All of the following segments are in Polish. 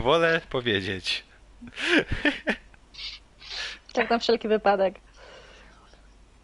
Wolę powiedzieć. Tak na wszelki wypadek.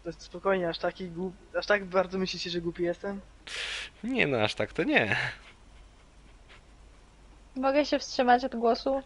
To jest spokojnie, aż taki głup... Aż tak bardzo myślicie, że głupi jestem? Nie no, aż tak to nie. Mogę się wstrzymać od głosu?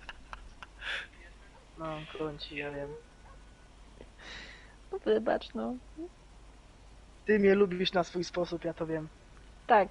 No, kąci, ja wiem. No wybacz, no. Ty mnie lubisz na swój sposób, ja to wiem. Tak.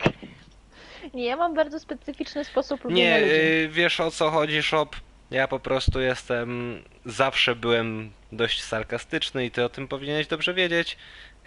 Nie, ja mam bardzo specyficzny sposób lubienia Nie, ludzi. y, wiesz o co chodzi, Shop? Ja po prostu jestem. Zawsze byłem dość sarkastyczny i ty o tym powinieneś dobrze wiedzieć.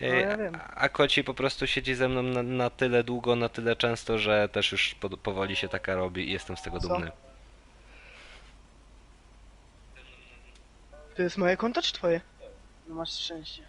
Y, No, ja wiem. A Koci po prostu siedzi ze mną na, na tyle długo, na tyle często, że też już po, powoli się taka robi i jestem z tego Co? dumny. To jest moje konto czy twoje? No masz szczęście.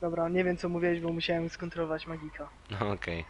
Dobra, nie wiem co mówiłeś, bo musiałem skontrolować magika. No okej.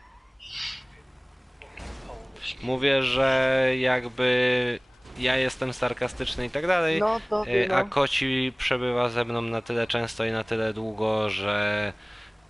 Mówię, że jakby ja jestem sarkastyczny i tak dalej. No to Y, no. A Koci przebywa ze mną na tyle często i na tyle długo, że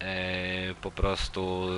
e, po prostu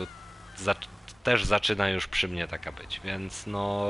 zac- też zaczyna już przy mnie taka być, więc no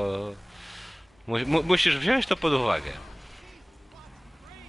mu, mu, musisz wziąć to pod uwagę.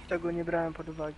Tego nie brałem pod uwagę.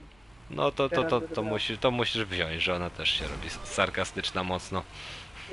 No to, to, Teraz to, to, brał. musisz, to musisz wziąć, że ona też się robi sarkastyczna mocno.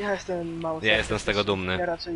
Ja jestem mało Ja jestem z tego sarkastyczny, dumny. Ja raczej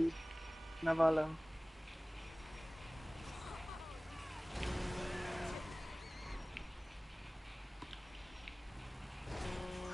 nawalę.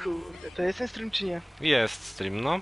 Kurde, to jest ten stream czy nie? Jest stream, no.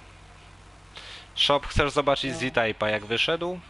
Shop, chcesz zobaczyć No. Z-Type'a jak wyszedł?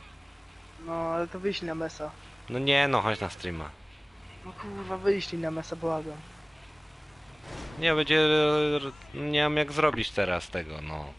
No, ale to wyślij na mesa. No nie, no chodź na streama. No kurwa, wyślij na mesa, błagam. Nie, będzie... Nie mam jak zrobić teraz tego, no.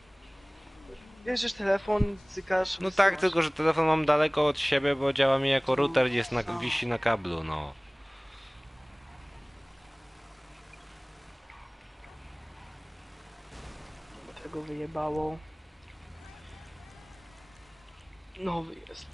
Bierzesz telefon, cykasz... No tak, tylko że telefon mam daleko od siebie, bo działa mi jako router, jest na, wisi na kablu, no. Tego wyjebało. Nowy jest.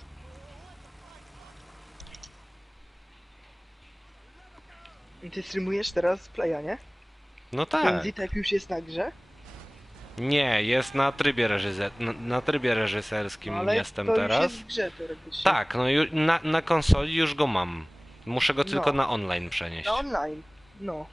I ty streamujesz teraz playa, nie? No Ten tak. Z-Type już jest na grze? Nie, jest na trybie, reżyser... na, na trybie reżyserskim No, ale jestem to teraz. już jest w grze teoretycznie. Tak, no ju, na, na konsoli już go mam. Muszę go tylko No. na online przenieść. Na online. No.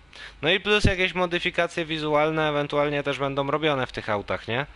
No i plus jakieś modyfikacje wizualne ewentualnie też będą robione w tych autach, nie?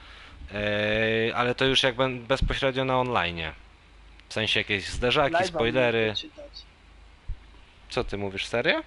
Eee, ale to już jakby bezpośrednio na online. W sensie jakieś zderzaki, Live'a spoilery. mogę czytać. Co ty mówisz, serio?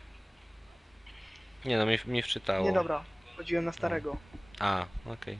Nie no, mi, mi wczytało. Nie dobra, chodziłem na starego. A, okej.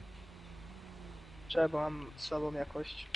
Trzeba, mam słabą jakość.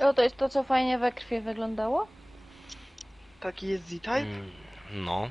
O, to jest to, co fajnie we krwi wyglądało? Taki jest Z-Type? Mm, No.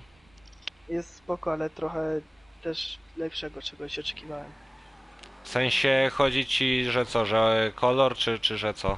Jest spoko, ale trochę też lepszego czegoś oczekiwałem. W sensie chodzi ci, że co, że kolor, czy, czy że co?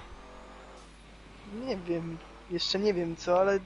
Nie wiem, jeszcze nie wiem co, ale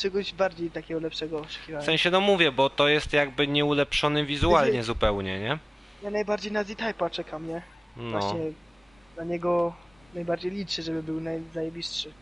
czegoś bardziej takiego lepszego W oczekiwałem. sensie, no mówię, bo to jest jakby nieulepszony wizualnie zupełnie, nie? Ja najbardziej na Z-Type'a czekam, nie? No. Właśnie na niego najbardziej liczę, żeby był najzajebistszy.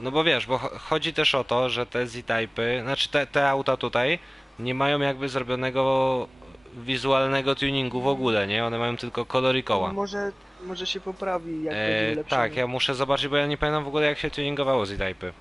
No bo wiesz, bo cho- chodzi też o to, że te Z-Typy, znaczy te, te auta tutaj nie mają jakby zrobionego wizualnego tuningu w ogóle, nie? One mają tylko kolor i koła. Może, może się poprawi, jak E, będzie ulepszony. tak, ja muszę zobaczyć, bo ja nie pamiętam w ogóle jak się tuningowało Z-Typy.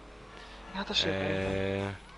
Ja też nie pamiętam. E,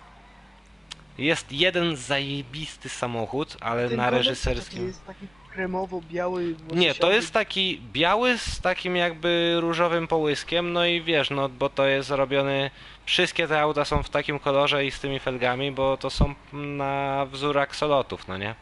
jest jeden zajebisty samochód, ale Ten na kolor to reżyserskim... Jest taki kremowo-biały. Nie, to jest taki biały z takim jakby różowym połyskiem, no i wiesz, no bo to jest robiony, wszystkie te auta są w takim kolorze i z tymi felgami, bo to są na wzór aksolotów, no nie?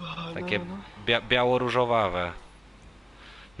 O, Takie no, no. bia biało-różowawe.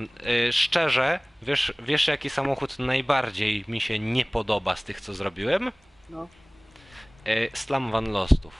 Y, szczerze, wiesz, wiesz jaki samochód najbardziej mi się nie podoba z tych, co zrobiłem? no. Y, Slam Van Lostów.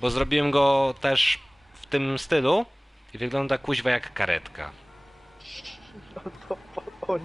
Bo zrobiłem go też w tym stylu i wygląda kuźwa jak karetka. No to po, oni.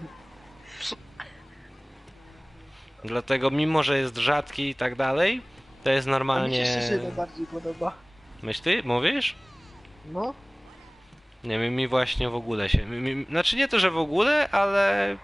Dlatego mimo, że jest rzadki i tak dalej, to jest A mi się normalnie... szczerze najbardziej podoba. Myśli? Mówisz? No. Nie, mi, mi właśnie w ogóle się... Mi, mi, znaczy nie to, że w ogóle, ale...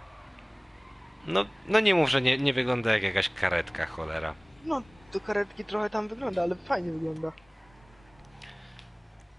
No, no nie mów, że nie, nie wygląda jak jakaś karetka, cholera. No, do karetki trochę tam wygląda, ale fajnie wygląda.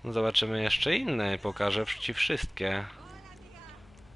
No zobaczymy jeszcze inne, pokażę ci wszystkie.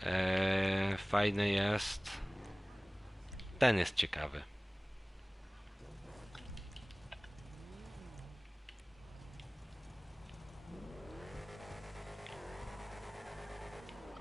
Eee... fajny jest... Ten jest ciekawy.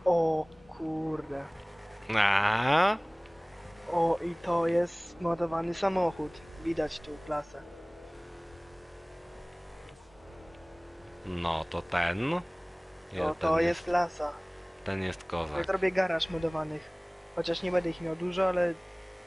O kurde. A, O, i to jest modowany samochód. Widać tu klasę. No to ten. O, Ja, to ten jest klasa. Ten jest Ja kozak. zrobię garaż modowanych. Chociaż nie będę ich miał dużo, ale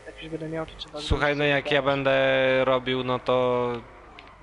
jak już będę miał, to trzeba Słuchaj, zrobić no jak ja garaż. będę robił, no to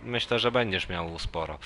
myślę, że będziesz miał sporo.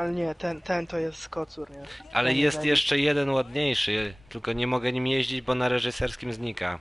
Ale nie, ten, ten to jest kocur, nie? Ale nie jest znajdę. jeszcze jeden ładniejszy, tylko nie mogę nim jeździć, bo na reżyserskim znika.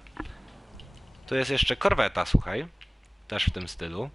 Tu jest jeszcze korweta, słuchaj. Też w tym stylu.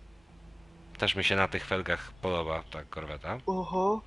Też mi się na tych felgach podoba ta korweta. Oho.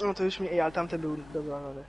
No to już mi, ej, ale tamten był dowolony.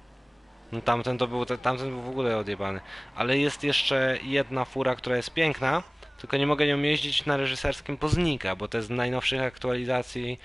No tamten to był, tamten był w ogóle odjebany. Ale jest jeszcze jedna fura, która jest piękna, tylko nie mogę nią jeździć na reżyserskim, bo znika, bo te z najnowszych aktualizacji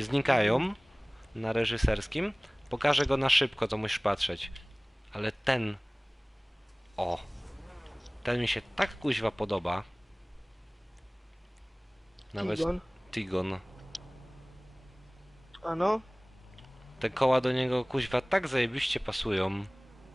znikają na reżyserskim. Pokażę go na szybko, to musisz patrzeć. Ale ten... O! Ten mi się tak kuźwa podoba. Nawet Tigon. Tigon. Ano, Te koła do niego kuźwa tak zajebiście pasują.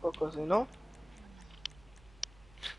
pokazuj, no.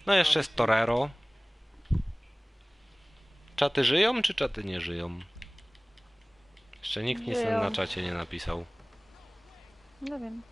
No jeszcze jest Torero. Czaty żyją, czy czaty nie żyją? Jeszcze nikt nic Żyją. na czacie nie napisał. No wiem.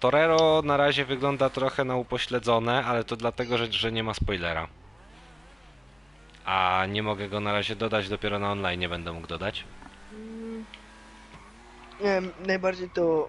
Torero na razie wygląda trochę na upośledzone, ale to dlatego, że, że nie ma spoilera. A nie mogę go na razie dodać, dopiero na online nie będę mógł dodać. Mm. Nie wiem, najbardziej to...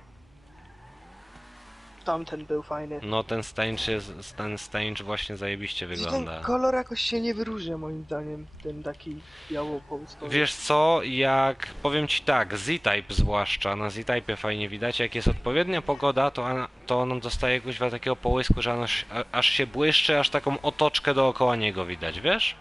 Tamten był fajny. No ten Stange, jest, ten właśnie zajebiście wygląda. Ten kolor jakoś się nie wyróżnia moim zdaniem. Ten taki biało-połustowy. Wiesz co, jak powiem ci tak, Z-Type zwłaszcza, na Z-Type fajnie widać, jak jest odpowiednia pogoda, to, ona- to on dostaje kuźwa takiego połysku, że ono, aż się błyszczy, aż taką otoczkę dookoła niego widać, wiesz?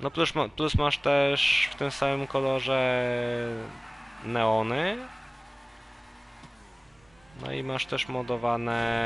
No plus, plus masz też w tym samym kolorze neony. No i masz też modowane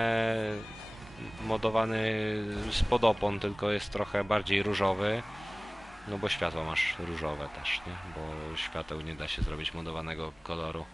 modowany spodopon, tylko jest trochę bardziej różowy. No bo światła masz różowe też, nie? Bo świateł nie da się zrobić modowanego koloru.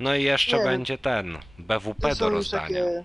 No i jeszcze Nie, no- będzie ten BWP do rozdania. takie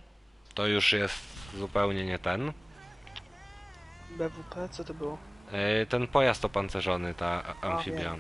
To już jest zupełnie nie ten. BWP, co to było? Yy, ten pojazd opancerzony, ta a- amfibia. wiem.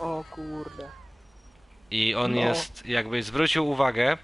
O kurde. I on No. jest, jakbyś zwrócił uwagę,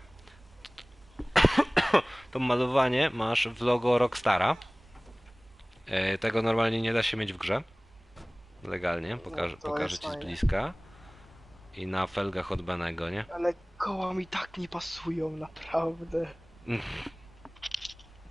to malowanie masz w logo Rockstara. E, tego normalnie nie da się mieć w grze. Legalnie, No, to pokażę jest ci z fajne. bliska. I na felgach od Benego, nie? Ale koła mi tak nie pasują, naprawdę. Mm.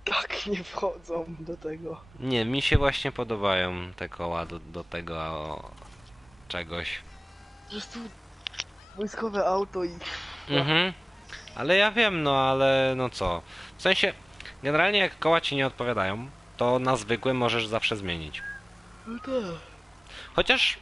Tak nie wchodzą do tego. Nie, mi się właśnie podobają te koła do, do tego czegoś. Po prostu wojskowe auto i... Mhm. Ale ja wiem, no ale no co. W sensie, generalnie jak koła ci nie odpowiadają, to na zwykłe możesz zawsze zmienić. No tak. Chociaż,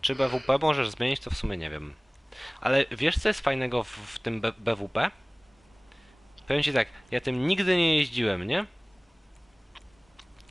czy BWP możesz zmienić, to w sumie nie wiem. Ale wiesz, co jest fajnego w, w tym B BWP? Powiem ci tak, ja tym nigdy nie jeździłem, nie?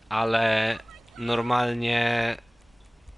Ale normalnie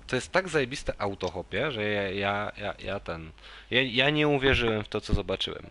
to jest tak zajebiste auto, hopie, że ja, ja, ja, ja ten... Ja, ja nie uwierzyłem w to, co zobaczyłem.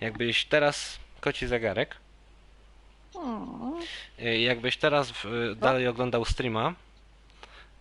Jakbyś teraz... Koci zegarek. Hmm. Y, Jakbyś teraz w, dalej oglądał streama,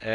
e,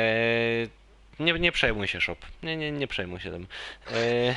nie, nie przejmuj się, shop. Nie, nie, nie przejmuj się tym. E,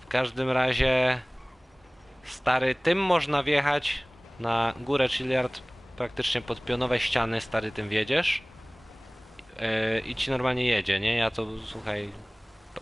w każdym razie, stary, tym można wjechać na górę Chilliard praktycznie pod pionowe ściany, stary, tym wjedziesz e, i ci normalnie jedzie, nie? Ja to, słuchaj,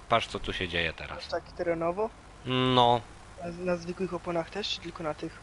patrz co tu się dzieje teraz. tak terenowo? No, Na, na zwykłych oponach też, czy tylko na tych?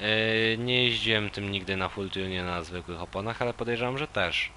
Yy, nie jeździłem tym nigdy na full tune na zwykłych oponach, ale podejrzewam, że też.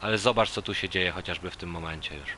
Ale zobacz co tu się dzieje chociażby w tym momencie już.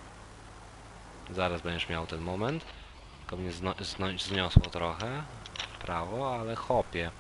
Zaraz będziesz miał ten moment. Tylko mnie zno, zno, zniosło trochę w prawo, ale hopie.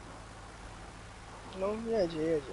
No jedzie, jedzie.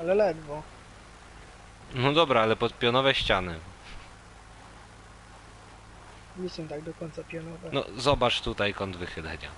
Ale ledwo. No dobra, ale pod pionowe ściany. Nie są tak do końca pionowe. No zobacz tutaj kąt wychylenia.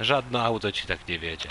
Żadne auto ci tak nie wiedzie.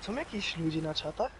Są jakieś ludzie na czatach?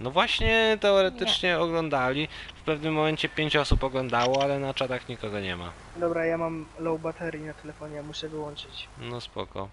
No właśnie teoretycznie oglądali. W pewnym momencie pięć osób oglądało, ale na czatach nikogo nie ma. Dobra, ja mam low baterii na telefonie, ja muszę wyłączyć. No spoko.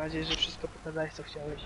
Mam nadzieję, że wszystko pokazałeś co chciałeś.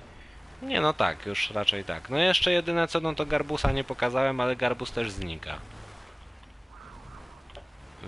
Nie no tak, już raczej tak. No jeszcze jedyne co, no to Garbusa nie pokazałem, ale Garbus też znika.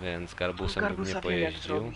Więc Garbusem bym Garbusa nie wiem, jak pojeździł.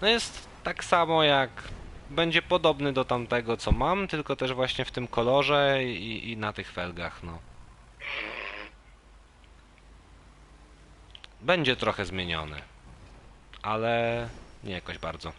No jest tak samo jak... Będzie podobny do tamtego co mam, tylko też właśnie w tym kolorze i, i na tych felgach, no. Będzie trochę zmieniony. Ale nie jakoś bardzo.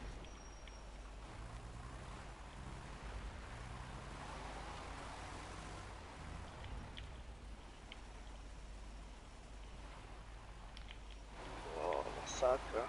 O, masakra.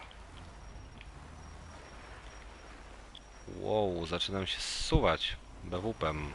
Wow, zaczynam się zsuwać BWP-em.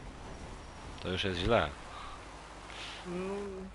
To już jest źle. Mm,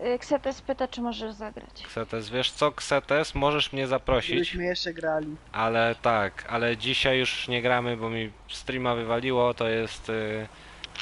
Y, Ksetes pyta, czy możesz zagrać. Ksetes, wiesz co, Ksetes, możesz mnie zaprosić, Gdybyśmy jeszcze grali. ale tak, ale dzisiaj już nie gramy, bo mi streama wywaliło, to jest y,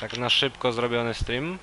tak na szybko zrobiony stream.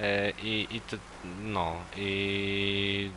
E, I, i ty, no, i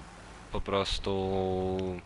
po prostu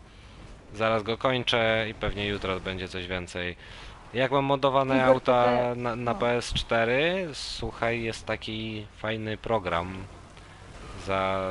zaraz go kończę i pewnie jutro będzie coś więcej. Jak mam modowane Igor, auta tutaj- na, na no. PS4, słuchaj, jest taki fajny program za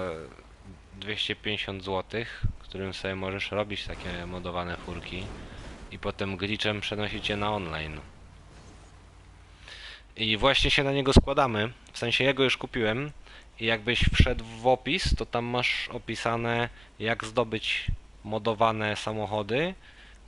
250 zł, którym sobie możesz robić takie modowane furki i potem glitchem przenosić je na online. I właśnie się na niego składamy, w sensie ja go już kupiłem. I jakbyś wszedł w opis, to tam masz opisane jak zdobyć modowane samochody,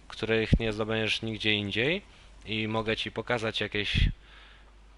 których nie zdobędziesz nigdzie indziej. I mogę ci pokazać jakieś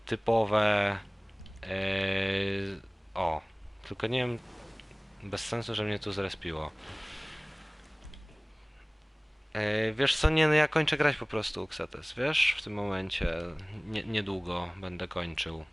typowe yy, o, tylko nie wiem bez sensu, że mnie tu zrespiło. E, wiesz co, nie, no ja kończę grać po prostu Xetes, wiesz, w tym momencie, nie, niedługo będę kończył.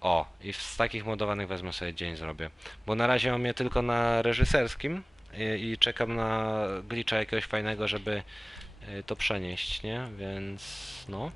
O, i z takich modowanych wezmę sobie dzień zrobię, bo na razie mam je tylko na reżyserskim i, i czekam na glitcha jakiegoś fajnego, żeby e, to przenieść, nie, więc no.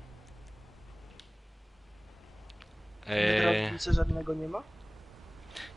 E, Wydrawnicy żadnego nie ma?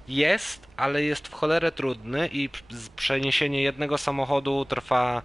Jest, ale jest w cholerę trudny i p- z- przeniesienie jednego samochodu trwa e,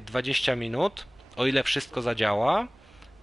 20 minut, o ile wszystko zadziała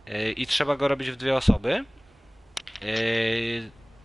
e, i trzeba go robić w dwie osoby. E,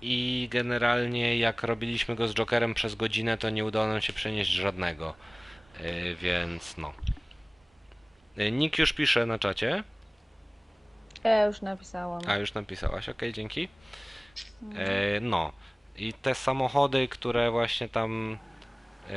I generalnie jak robiliśmy go z Jokerem przez godzinę, to nie udało nam się przenieść żadnego. E, Więc no. E, Nick już pisze na czacie. Ja już napisałam. A, już napisałaś, okej, dzięki. E, no. I te samochody, które właśnie tam. E,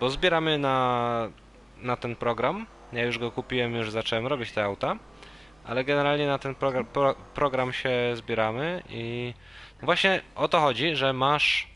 bo zbieramy na, na ten program. Ja już go kupiłem, już zacząłem robić te auta. Ale generalnie na ten program, pro, program się zbieramy i właśnie o to chodzi, że masz.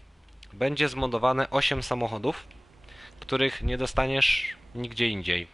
Będzie zmodowane 8 samochodów, których nie dostaniesz nigdzie indziej.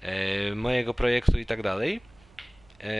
E, mojego projektu i tak dalej. E,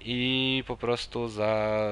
I po prostu za.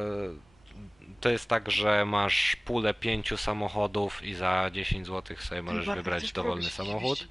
To jest tak, że masz pulę pięciu samochodów i za 10 zł sobie możesz wybrać dowolny samochód.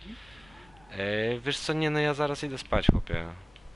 Wyścigi? E, wiesz co, nie no ja zaraz idę spać, chłopie.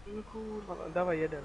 No kurwa, no, dawaj jeden.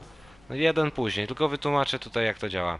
No jeden później, tylko wytłumaczę tutaj jak to działa.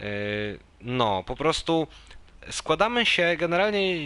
E, No, po prostu składamy się, generalnie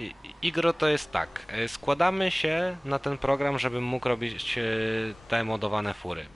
Igro to jest tak, e, składamy się na ten program, żebym mógł robić e, te modowane fury.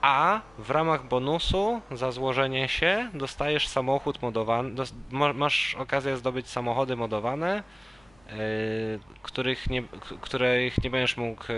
A w ramach bonusu za złożenie się dostajesz samochód modowany, dos- masz okazję zdobyć samochody modowane, których nie, których nie będziesz mógł e,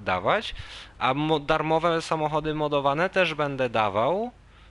zdawać, a mo- darmowe samochody modowane też będę dawał,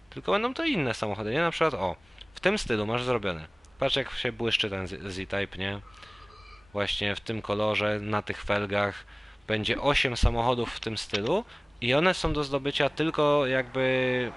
tylko będą to inne samochody, nie? Na przykład, o, w tym stylu masz zrobione. Patrz jak się błyszczy ten Z-Type, nie? Właśnie w tym kolorze, na tych felgach będzie 8 samochodów w tym stylu i one są do zdobycia tylko jakby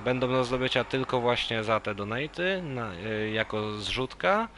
będą do zdobycia tylko właśnie za te donaty na, y, jako zrzutka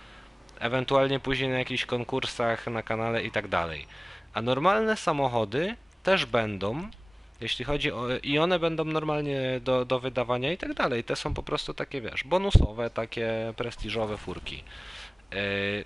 ewentualnie później na jakichś konkursach na kanale i tak dalej. A normalne samochody też będą, jeśli chodzi o. i one będą normalnie do, do wydawania i tak dalej. Te są po prostu takie, wiesz, bonusowe, takie prestiżowe furki. Yy,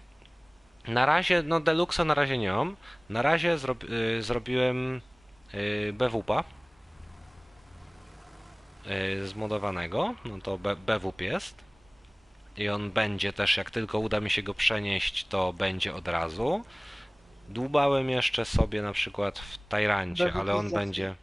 na razie, no Deluxe na razie nie mam. Na razie zrob, yy, zrobiłem yy, BWP yy, zmodowanego, no to BWP jest. I on będzie też, jak tylko uda mi się go przenieść, to będzie od razu. Dłubałem jeszcze sobie na przykład w Tajrancie, BWP ale on za będzie...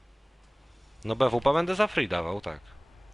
No BWP będę za free dawał, tak.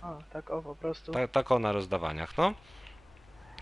A, tak o, po prostu. Ta, tak o na rozdawaniach, no.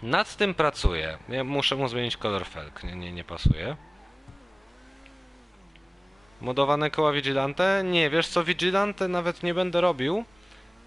Nad tym pracuję. Ja muszę mu zmienić kolor felg, nie, nie, nie pasuje. Modowane koła Vigilante? Nie, wiesz co, Vigilante nawet nie będę robił,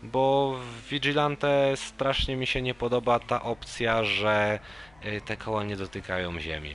bo w Vigilante strasznie mi się nie podoba ta opcja, że y, te koła nie dotykają ziemi.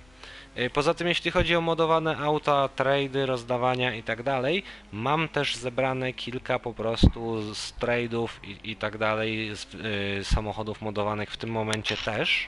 Y, Poza tym, jeśli chodzi o modowane auta, trady, rozdawania i tak dalej, mam też zebrane kilka po prostu z trade'ów i, i tak dalej, z y, samochodów modowanych w tym momencie też.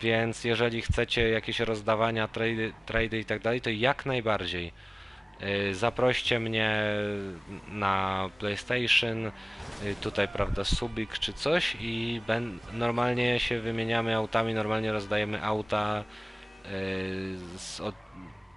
Więc jeżeli chcecie jakieś rozdawania, trady, trady i tak dalej, to jak najbardziej zaproście mnie na PlayStation, y, tutaj prawda Subik czy coś i ben, normalnie się wymieniamy autami, normalnie rozdajemy auta y, z, od,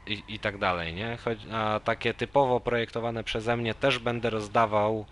i, i tak dalej, nie? Choć, a takie typowo projektowane przeze mnie też będę rozdawał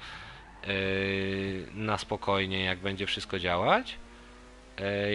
na spokojnie, jak będzie wszystko działać.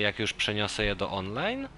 Jak już przeniosę je do online.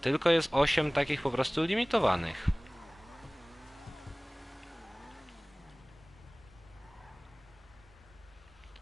Tylko jest 8 takich po prostu limitowanych.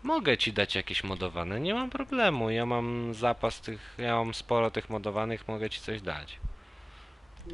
Mogę ci dać jakieś modowane, nie mam problemu. Ja mam zapas tych, ja mam sporo tych modowanych, mogę ci coś dać.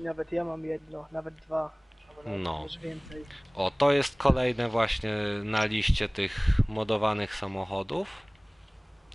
Nawet ja mam jedno, nawet dwa. Nawet No. więcej. O, to jest kolejne właśnie na liście tych modowanych samochodów.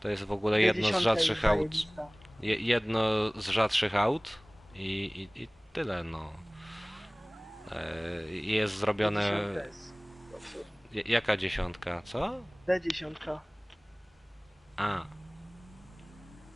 To jest w ogóle jedno z rzadszych aut. jedno z rzadszych aut i, i, i tyle, no. E, jest zrobione. Pięćdziesiątka jest po prostu. J- Jaka dziesiątka? Co? D10. A,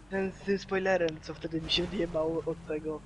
Ten z tym spoilerem, co wtedy mi się odjebało od tego.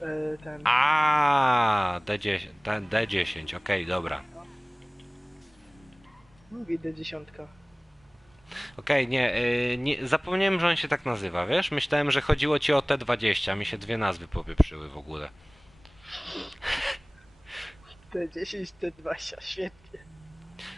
E, ten. a D10, ten D10, okej, dobra. Mówi D10. Okej, nie, y, nie, zapomniałem, że on się tak nazywa, wiesz? Myślałem, że chodziło ci o T20, mi się dwie nazwy popieprzyły w ogóle. D10, D20, świetnie.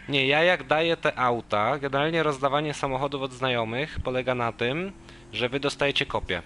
Nie, ja jak daję te auta, generalnie rozdawanie samochodów od znajomych polega na tym, że wy dostajecie kopię.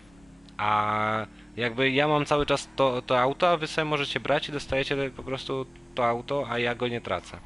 A jakby ja mam cały czas to, to auto, a wy sobie możecie brać i dostajecie po prostu to auto, a ja go nie tracę.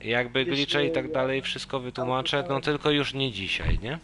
Jakby glicze i tak dalej, wszystko wytłumaczę, no tylko już nie dzisiaj, nie?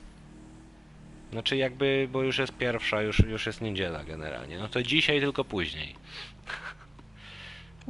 Znaczy jakby, bo już jest pierwsza, już, już jest niedziela generalnie. No to dzisiaj, tylko później.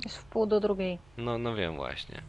Jest w pół do drugiej. No, no wiem właśnie.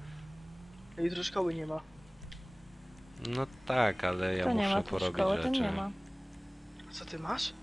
Jutro szkoły nie ma. No tak, ale ja to nie muszę ma tu porobić szkoły, to rzeczy. nie ma. Co ty masz?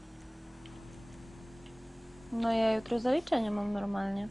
No ja jutro zaliczenie mam normalnie.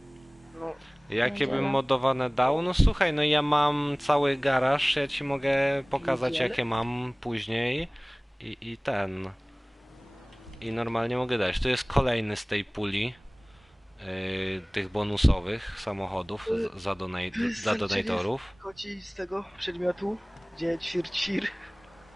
No, Jakie bym modowane dał? No słuchaj, no ja mam cały garaż, ja ci mogę pokazać Niedzielę? jakie mam później i, i ten. I normalnie mogę dać. To jest kolejny z tej puli tych bonusowych samochodów z, za, donate, za donatorów. chodzi z tego przedmiotu, gdzie świr.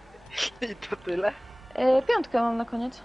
I to tyle. E, piątkę mam na koniec.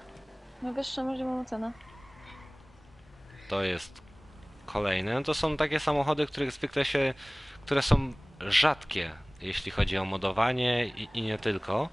Najwyższą możliwą cenę. To jest kolejne. No to są takie samochody, których zwykle się, które są rzadkie, jeśli chodzi o modowanie i, i nie tylko.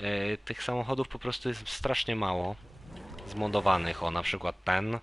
Yy, tych samochodów po prostu jest strasznie mało zmodowanych. O, na przykład ten.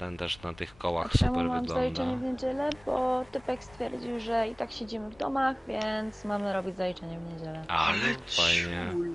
Ten też na tych kołach czemu super mam wygląda. zaliczenie w niedzielę? Bo typek stwierdził, że i tak siedzimy w domach, więc mamy robić zaliczenie w niedzielę. Ale fajnie. ciul.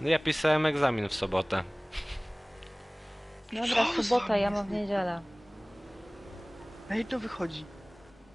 No ja pisałem egzamin w sobotę. Dobra, Co sobota, za ja mam w niedzielę. Na jedno wychodzi.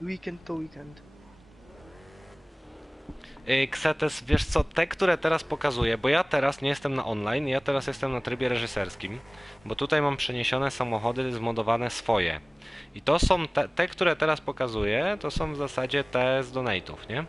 Weekend to weekend. Yy, Xetes, wiesz co, te, które teraz pokazuję, bo ja teraz nie jestem na online, ja teraz jestem na trybie reżyserskim, bo tutaj mam przeniesione samochody zmodowane swoje. I to są te, te które teraz pokazuję, to są w zasadzie te z donate'ów, nie?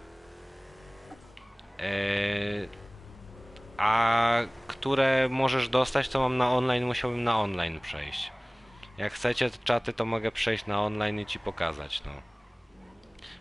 Yy, A które możesz dostać, to mam na online, musiałbym na online przejść. Jak chcecie czaty, to mogę przejść na online i ci pokazać, no.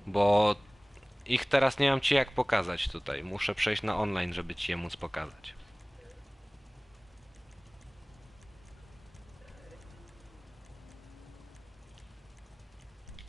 Bo ich teraz nie mam ci jak pokazać tutaj. Muszę przejść na online, żeby ci je móc pokazać.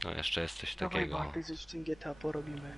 No jeszcze jest coś Dawaj takiego. Bartek, coś w tym GTA porobimy.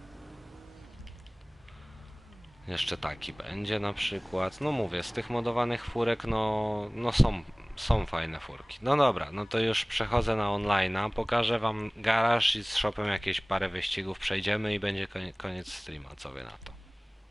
Jeszcze taki będzie na przykład. No mówię, z tych modowanych furek, no, no są, są fajne furki. No dobra, no to już przechodzę na online'a. Pokażę wam garaż i z shopem jakieś parę wyścigów przejdziemy i będzie koniec, koniec streama. Co wy na to?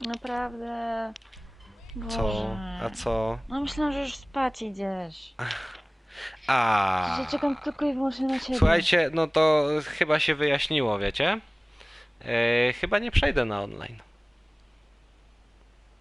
Naprawdę. Boże. Co? A co? No myślałam, że już spać idziesz. A. Że czekam tylko i wyłącznie na ciebie. Słuchajcie, no to chyba się wyjaśniło, wiecie? E, chyba nie przejdę na online.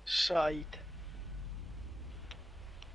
Szajt.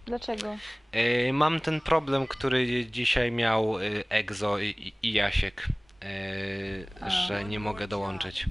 Dlaczego? E, mam ten problem, który dzisiaj miał e, Egzo i, i- Jasiek, e, że nie mogę dołączyć.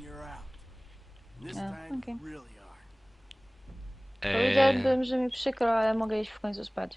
A, okej. Powiedziałabym, że mi przykro, ale mogę iść w końcu spać.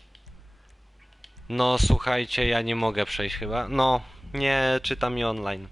no słuchajcie, ja nie mogę przejść chyba. No, nie czytam mi online.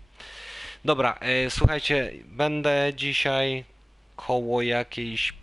Dobra, e, słuchajcie, będę dzisiaj koło jakiejś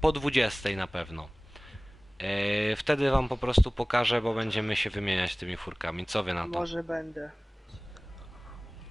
po 20 na pewno. E, wtedy wam po prostu pokażę, bo będziemy się wymieniać tymi furkami. Co wy na to? Może będę.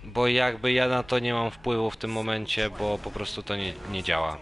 Bo jakby ja na to nie mam wpływu w tym momencie, bo po prostu to nie, nie działa.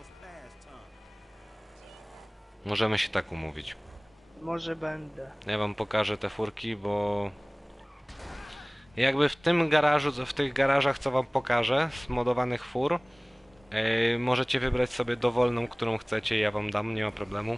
Możemy się tak umówić. Może będę. Ja wam pokażę te furki, bo jakby w tym garażu, w tych garażach co wam pokażę, z modowanych fur, yy, możecie wybrać sobie dowolną, którą chcecie, ja wam dam, nie ma problemu.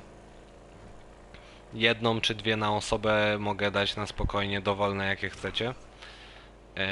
Jedną czy dwie na osobę mogę dać na spokojnie, dowolne jakie chcecie. Yy,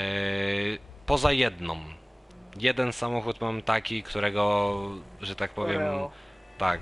poza jedną. Jeden samochód mam taki, którego, że tak powiem, Oreo. tak.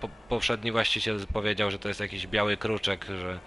Po, poprzedni właściciel powiedział, że to jest jakiś biały kruczek, że,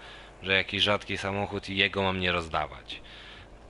że jakiś rzadki samochód i jego mam nie rozdawać.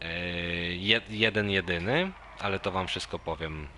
Yy, jed, jeden jedyny, ale to wam wszystko powiem.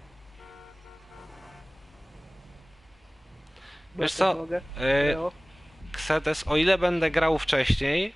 Wiesz co? Yy? Xetes, o ile będę grał wcześniej,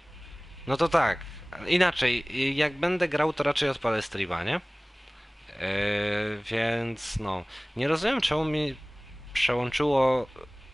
no to tak. Inaczej, jak będę grał, to raczej odpalę streama, nie? Yy, więc no, nie rozumiem czemu mi przełączyło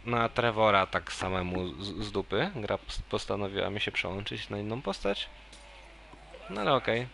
na Trevora tak samemu z, z dupy. Gra pos- postanowiła mi się przełączyć na inną postać. No ale okej.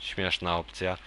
Śmieszna opcja.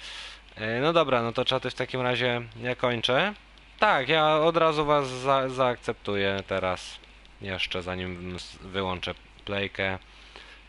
E, No dobra, no to czaty w takim razie ja kończę. Tak, ja od razu was za, zaakceptuję teraz. Jeszcze zanim wyłączę playkę.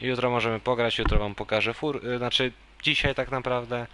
Jutro możemy pograć, jutro wam pokażę fur... y, Znaczy dzisiaj tak naprawdę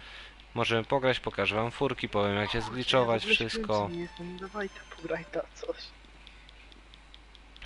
możemy pograć, pokażę wam furki, powiem jak się zgliczować, wszystko. Nie jestem, dawaj ta pograj ta coś.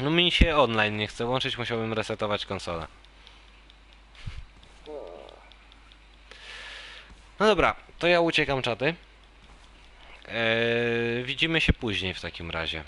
No mi się online nie chce łączyć, musiałbym resetować konsolę. No dobra, to ja uciekam czaty. Eee, widzimy się później w takim razie.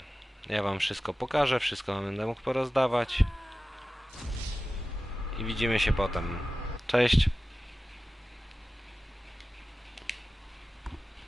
Ja wam wszystko pokażę, wszystko będę mógł porozdawać. I widzimy się potem. Cześć.